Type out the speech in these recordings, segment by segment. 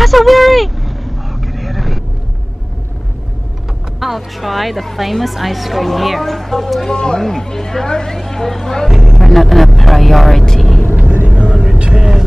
Cassowary! Oh, get out of here. I'll try the famous ice cream here. Mm. We're not in a priority. 39 return.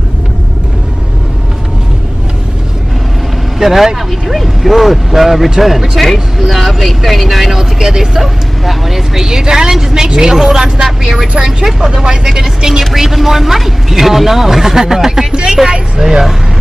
G'day. How are we doing? Good. Uh, return. Return? please. Lovely, 39 altogether. So that one is for you, darling. Just make sure you hold on to that for your return trip, otherwise they're going to sting you for even more money. Oh no. Have a good day, guys. See ya.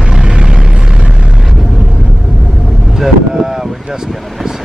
Ta-da, we're just gonna miss it.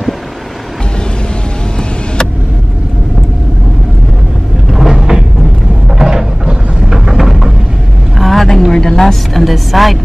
ah, then we're the last on this side.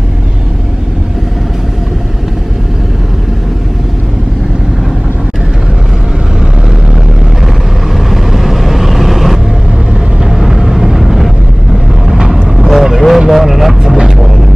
Oh, they're all lining up for the toilet.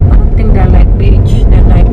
I don't think they're like beach. They're like.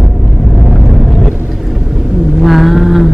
Wow.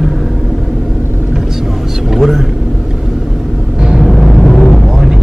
That's nice water. Ooh, windy.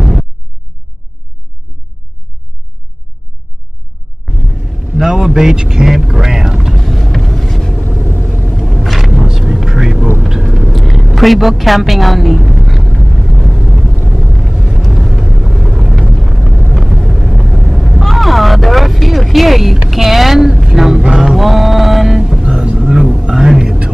Noah Beach Campground. Must be pre-booked. Pre-book camping only.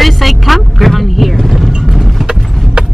There is a campground here.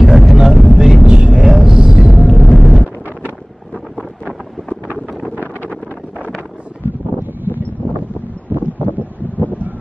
Coconut Beach House.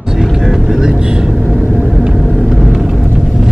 Zico Village.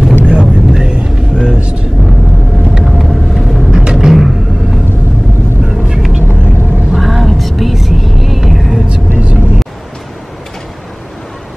We'll go in there first. Wow, it's busy here. It's busy.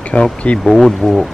Kulki Boardwalk.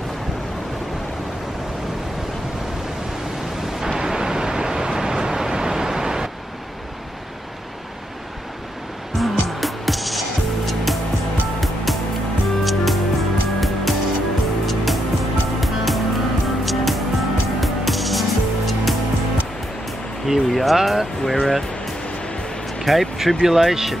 Are, we're at Cape Tribulation.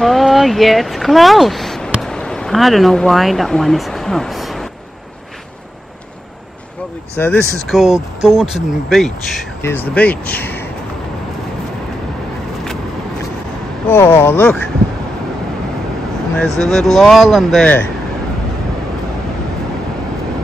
Oh yeah, it's close. I don't know why that one is close. So this is called Thornton Beach. Here's the beach. Oh, look. And there's a little island there.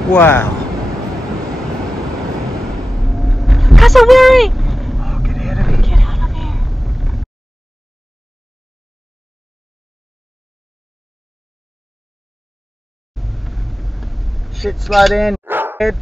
Wow. Cassowary! Oh, get out of here. Get out of here. Shit, down. head.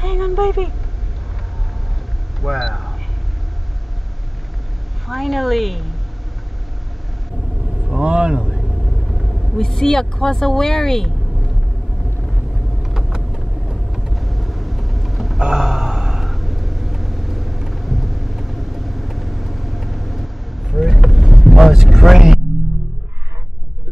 Hang on, baby. Wow. Finally, Finally. we see a cassowary.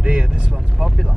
This one's popular.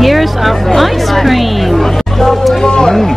Here's our ice cream. Mm.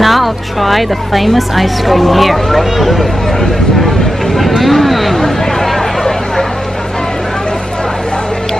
Now I'll try the famous ice cream here. Mm.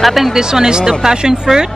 I think this one is the passion fruit.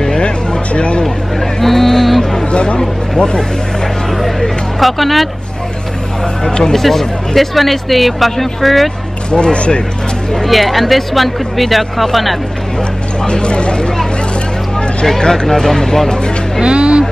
Yeah, what's the other one? Mm, Is that one? Bottle. coconut. That's on the This is this one is the passion fruit. Wattle seed. Yeah, and this one could be the coconut. It's a coconut on the bottom. Mm.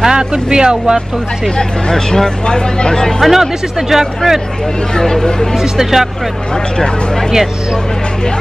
Ah, could be a wattle seed. Passionate. Passion. Oh no, this is the jackfruit. This is the jackfruit. That's jackfruit. Yes.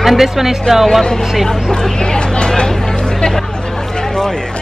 And this one is the wattle seed. Oh yeah.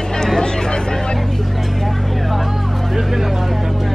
There's been a lot of companies.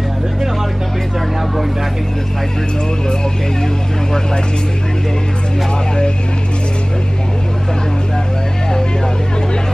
Yeah, there's been a lot of companies that are now going back into this hybrid mode where okay, you're gonna work like maybe three days in the office and two days at home, something like that, right? So yeah.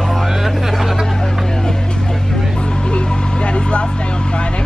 Daddy's last day on Friday.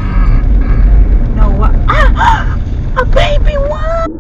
No, what? Ah, a baby one.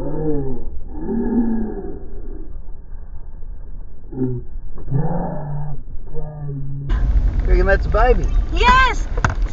Reckon that's a baby. Yes.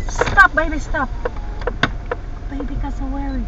Stop, baby, stop. Baby cassowary.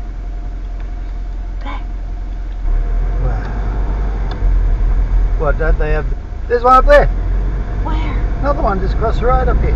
What, don't they have... There's one up there. Where? Another one just across the road up here.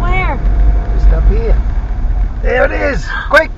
Where? Just up here. There it is. Quick.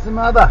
That's the mother.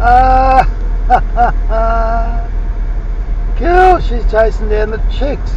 Ah, cool. She's chasing down the chicks.